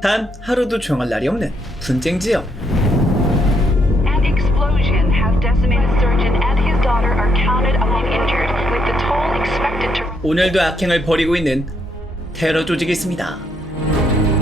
단 하루도 조용할 날이 없는 분쟁 지역. An explosion has decimated surgeon and his daughter are counted among injured, with the toll expected to 오늘도 악행을 벌이고 있는 테러 조직이 있습니다.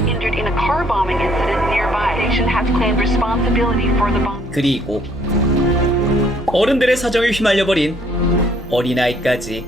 injured in a car bombing incident nearby. Nation has claimed responsibility for the bomb. 그리고 어른들의 사정에 휘말려 버린 어린아이까지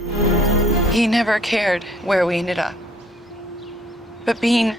He never cared where we ended up. But being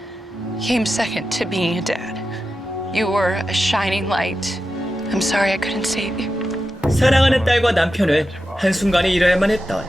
came second to being a dad. You were a shining light. I'm sorry I couldn't save you. 사랑하는 딸과 남편을 한순간에 잃어야만 했던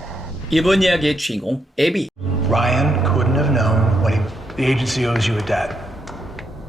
이번 이야기의 주인공 에비 Ryan couldn't have known what he, the agency owes you a debt.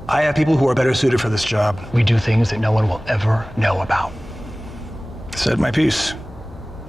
I have people who are better suited for this job. We do things that no one will ever know about. Said my piece.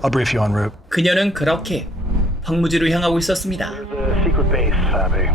I'll brief you en route. 그녀는 그렇게 황무지로 향하고 있었습니다. The secret base, Abby.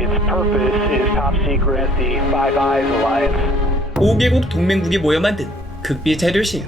Its purpose is top secret, the Five Eyes Alliance. 5개국 동맹국이 모여 만든 극비 재료실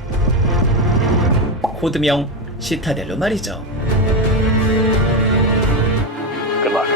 코드명 시타델로 말이죠. Good luck.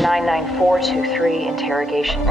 Nine nine four two three interrogation.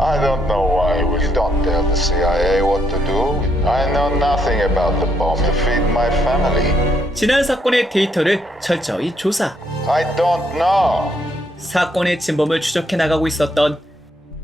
I don't know why we don't tell the CIA what to do. I know nothing about the bomb to feed my family. 지난 사건의 데이터를 철저히 조사, I don't know. 사건의 진범을 추적해 나가고 있었던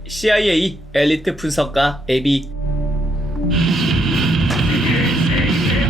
CIA 엘리트 분석가 에비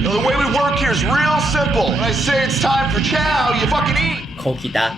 The way we work here is real simple. When I say it's time for chow, you fucking eat. 거기다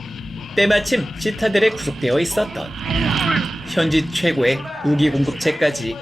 때마침 시타델에 구속되어 있었던 현지 최고의 무기 공급체까지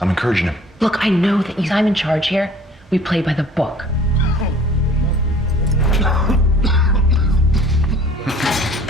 I'm encouraging him. Look, I know that I'm in charge here. We play by the book.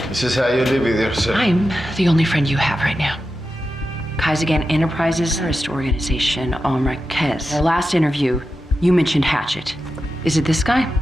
This is how you live with yourself. I'm the only friend you have right now. Kaisergan Enterprises, terrorist organization on Marquez. Our last interview, you mentioned Hatchet. Is it this guy?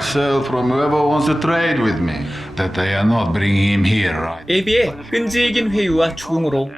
Sell from whoever wants to trade with me. That they are not bringing him here, right? 에비의 끈질긴 회유와 추궁으로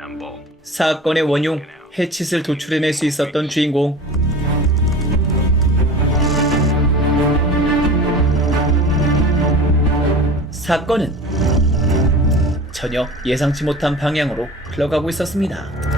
사건의 원흉 해칫을 도출해낼 수 있었던 주인공 사건은 전혀 예상치 못한 방향으로 흘러가고 있었습니다.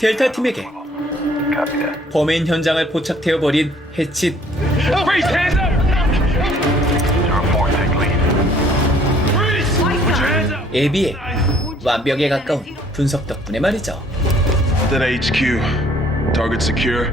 델타 팀에게. 범행 현장을 포착되어 버린 해칫. 에비의 완벽에 가까운 분석 덕분에 말이죠. That HQ. Target secure.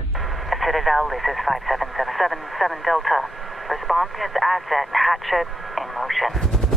Citadel, this is 57777 Delta. Response is asset hatchet in motion.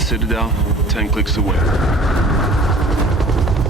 Citadel. Ten clicks away.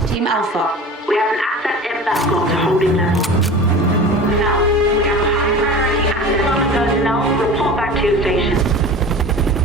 Team Alpha, we have an asset inbound on to holding now. Now, we have a high priority asset on personnel. Report back to your station.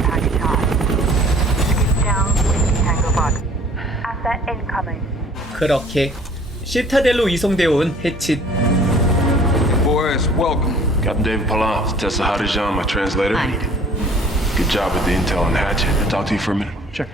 Target on. Down with Tango Box. Asset incoming. 그렇게 시타델로 이송되어 온 해칫 Boys, welcome. Captain David Palan, Tessa Hadijan, my translator. Good job with the intel on Hatchet. Can I talk to you for a minute? Sure.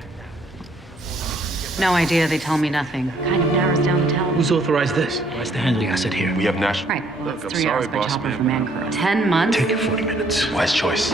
No idea. They tell me nothing. Kind of narrows down the tell. Who's authorized this? Why is the handling asset here? We have national. Right. Well, Look, it's I'm three sorry, hours by boss chopper man, from but- Ankara. Ten months. Take 40 minutes. Wise choice.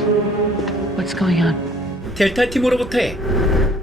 What's going on? 델타 팀으로부터의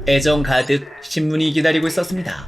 애정 가득 신문이 기다리고 있었습니다.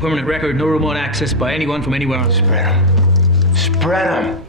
Permanent record, no remote access by anyone from anywhere. Spread them. Spread them.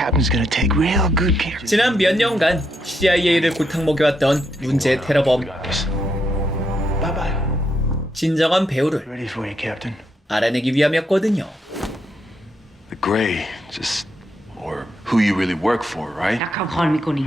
Captain's gonna take real good care. 지난 몇 년간 CIA를 골탕 먹여왔던 문제 테러범 Bye bye. 진정한 배우를 Ready for you, Captain. 알아내기 위함이었거든요. The gray, just. Or who you really work for, right? 약간 걸미꼬니.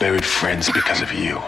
Buried friends because of you.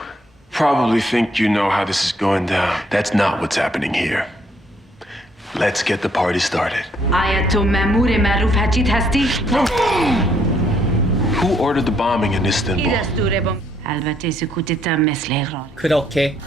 Probably think you know how this is going down. That's not what's happening here. Let's get the party started. Who ordered the bombing in Istanbul? 그렇게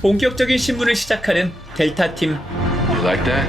본격적인 신문을 시작하는 델타 팀 You like that?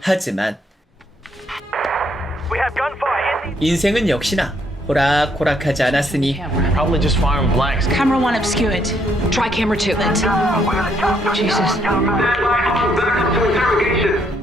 하지만 인생은 역시나 호락호락하지 않았으니 Probably just firing blanks. Camera one obscured. Try camera two. Jesus.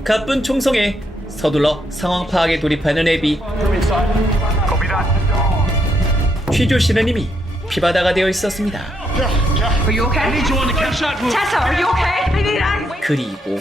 가쁜 총성에 서둘러 상황 파악에 돌입하는 애비 취조 씨는 이미 피바다가 되어 있었습니다. Are you okay? Need you on the kill shot room. Tessa, are you okay? I need ice. 그리고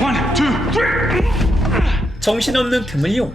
One, two, three. 정신없는 틈을 이용.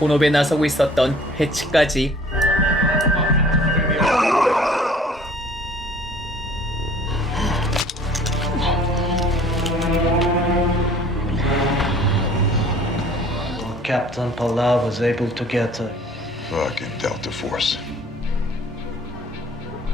본업에 나서고 있었던 해치까지 Captain Palau was able to get a Fucking Delta Force.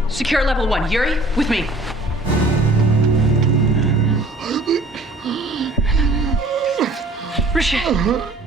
Secure level one. Yuri, with me.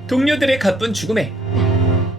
동료들의 가쁜 죽음에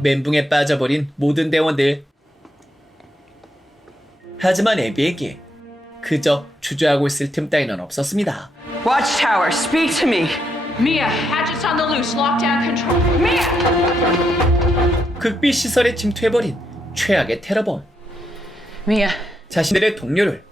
멘붕에 빠져버린 모든 대원들 하지만 에비에게 그저 주저하고 있을 틈 따위는 없었습니다. Watchtower, speak to me. Mia, hatchets on the loose. Lockdown control. Mia. 극비 시설에 침투해버린 최악의 테러범 Mia, 자신들의 동료를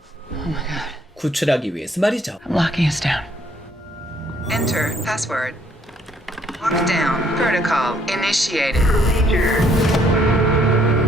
구출하기 위해서 말이죠. I'm locking us down. Enter password. Lockdown protocol initiated.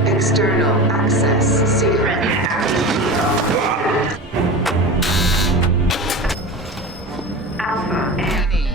External access secret.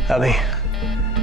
Abby,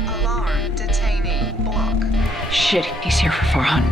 Alarm detainee block. Shit, he's here for Farhan.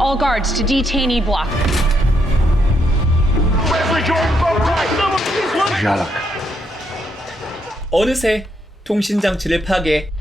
All guards to detainee block. 어느새 통신 장치를 파괴 Why is afraid?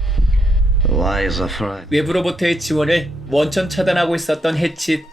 외부로부터의 지원을 원천 차단하고 있었던 해칫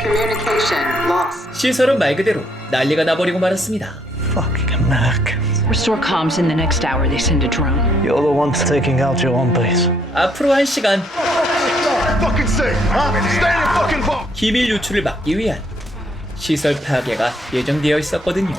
Communication lost. 시설은 말 그대로 난리가 나버리고 말았습니다. Fucking Mac. Restore comms in the next hour. They send a drone. You're the ones taking out your own base. 앞으로 한 시간 Fucking fucking. 기밀 유출을 막기 위한 시설 파괴가 예정되어 있었거든요.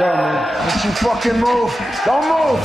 down, man. Don't you fucking move. Don't move.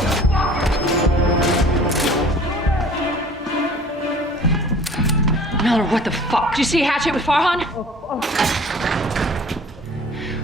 Miller, what the fuck? Did you see Hatchet with Farhan?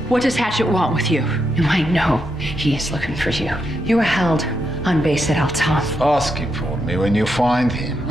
What does Hatchet want with you? No, I know he is looking for you. You were held on base at Altan. Ask him for me when you find him.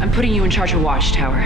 I'm putting you in charge of Watchtower.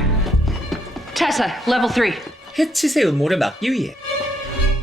Tessa, level three. 해칫의 음모를 막기 위해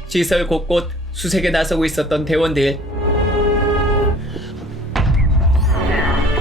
시설 곳곳 수색에 나서고 있었던 대원들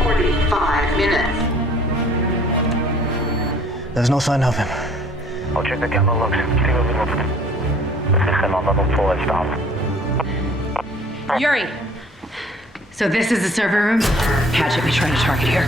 45 minutes. There's no sign of him. I'll check the camera logs. See what we look. System on level 4 is down. Yuri, So this is the server room? Hatchet may try to target here.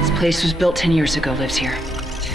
This place was built 10 years ago, lives here.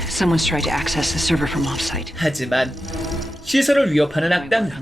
Someone's tried to access the server from offsite. 하지만 시설을 위협하는 vault.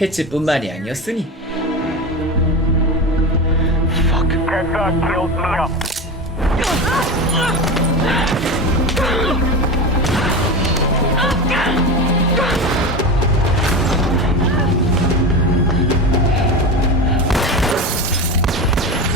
해칫뿐만이 아니었으니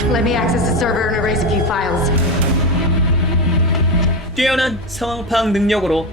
Let me access the server and erase a few files. 뛰어난 상황 파악 능력으로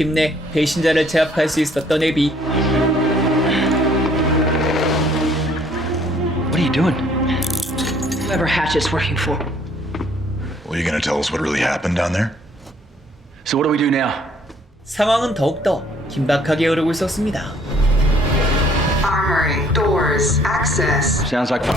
팀 내 배신자를 제압할 수 있었던 에비 What are you doing? Whoever Hatchet's working for. Well, you gonna tell us what really happened down there? So what do we do now? 상황은 더욱더 긴박하게 흐르고 있었습니다. Armory doors access. Sounds like fire.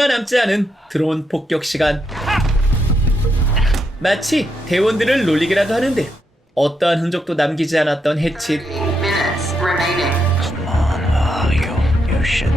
얼마 남지 않은 드론 폭격 시간. 마치 대원들을 놀리기라도 하는데 어떠한 흔적도 남기지 않았던 해칫. Minutes remaining. Come on, oh, you, you shit.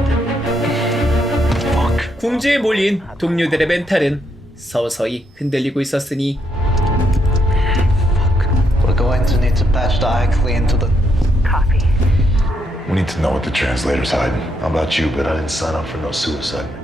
Fuck. 궁지에 몰린 동료들의 멘탈은 서서히 흔들리고 있었으니 We're going to need to patch directly into the copy. We need to know what the translator's hiding. How about you, but I didn't sign up for no suicide.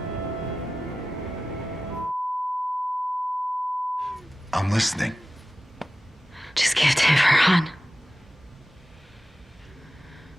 I'm listening. Just give Dave her on.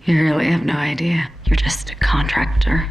You really have no idea. You're just a contractor.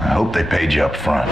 I hope they paid you up front.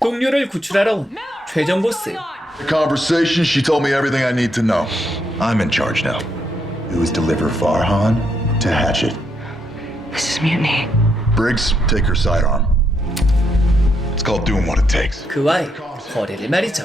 동료를 구출하러 온 최종 보스. The conversation, she told me everything I need to know. I'm in charge now. It was deliver Farhan to Hatchet. This is mutiny. Briggs, take her sidearm. It's called doing what it takes. 그와의 거래를 말이죠.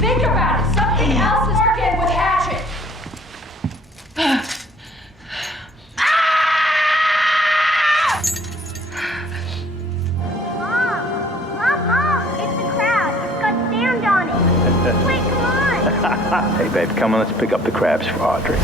Think about it. Something else is working with Hatchet. Hey, babe, come on, let's pick up the crabs for Audrey.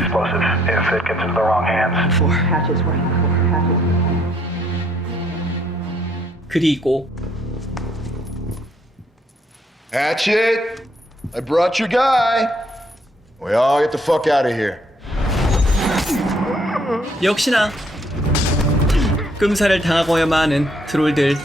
Explosive. If it gets into the wrong hands. Four. Hatches working for hatches. 그리고 Hatchet! I brought your guy! We all get the fuck out of here. 역시나 끔살을 당하고야만 하는 트롤들.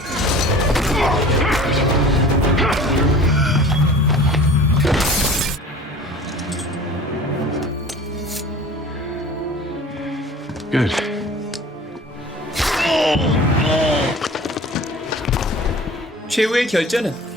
Good. 최후의 결전은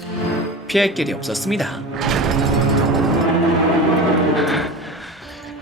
피할 길이 없었습니다.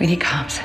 We need comms.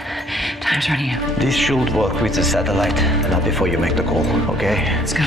Time's running out. This should work with the satellite. Not before you make the call, okay? Let's go.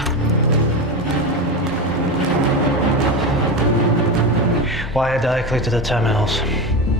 Wire directly to the terminals.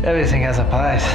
Everything has a price.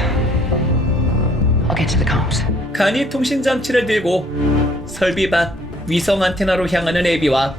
I'll get to the comms. 간이 통신 장치를 들고 설비 밖 위성 안테나로 향하는 에비와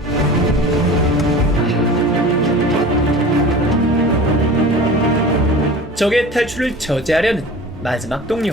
적의 탈출을 저지하려는 마지막 동료.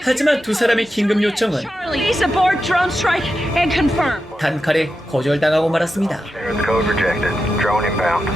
하지만 두 사람의 긴급 요청은 Please abort drone strike and confirm. 단칼에 거절당하고 말았습니다. Code rejected. Drone inbound.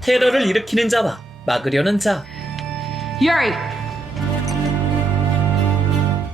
테러를 일으키는 자와 막으려는 자. Yuri,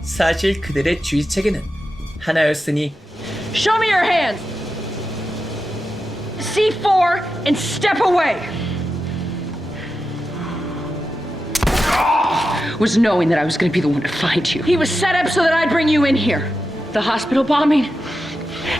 사실 그들의 주의체계는 하나였으니 show me your hands. C4 and step away. Was knowing that I was going to be the one to find you. He was set up so that I'd bring you in here. The hospital bombing.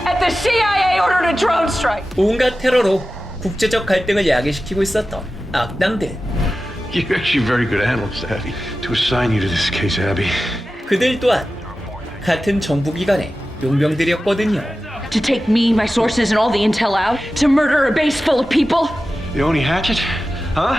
At the CIA ordered a drone strike. 온갖 테러로 국제적 갈등을 야기시키고 있었던 악당들. You're actually very good analyst, Abby. To assign you to this case, Abby. 그들 또한 같은 정부기관의 용병들이었거든요. To take me, my sources, and all the intel out? To murder a base full of people? The only hatchet? Huh?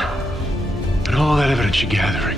And all that evidence you're gathering.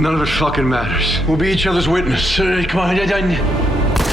None of it fucking matters. We'll be each other's witness. Uh, come on, I, I...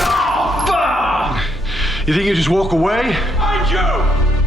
Oh, You think you just walk away? Mind you!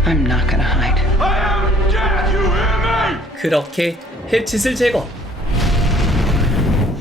I'm not gonna hide. I am dead, you hear me? 그렇게 해칫을 제거.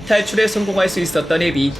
탈출에 성공할 수 있었던 에비.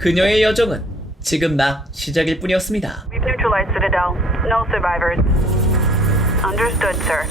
그녀의 여정은 지금 막 시작일 뿐이었습니다. We've neutralized Citadel. No survivors. Understood, sir.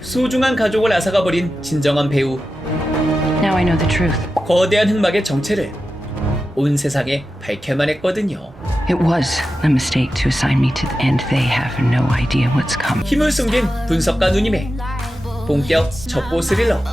소중한 가족을 앗아가 버린 진정한 배우. Now I know the truth. 거대한 흑막의 정체를 온 세상에 밝혀만 했거든요. It was a mistake to assign me to the end. They have no idea what's coming. 힘을 숨긴 분석가 누님의 본격 첩보 스릴러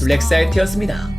블랙사이트였습니다.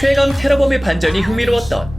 최강 테러범의 반전이 흥미로웠던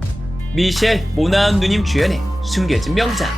미셸 모나한 누님 주연의 숨겨진 명작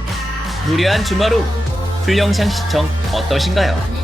무료한 주말 후 불영상 시청 어떠신가요?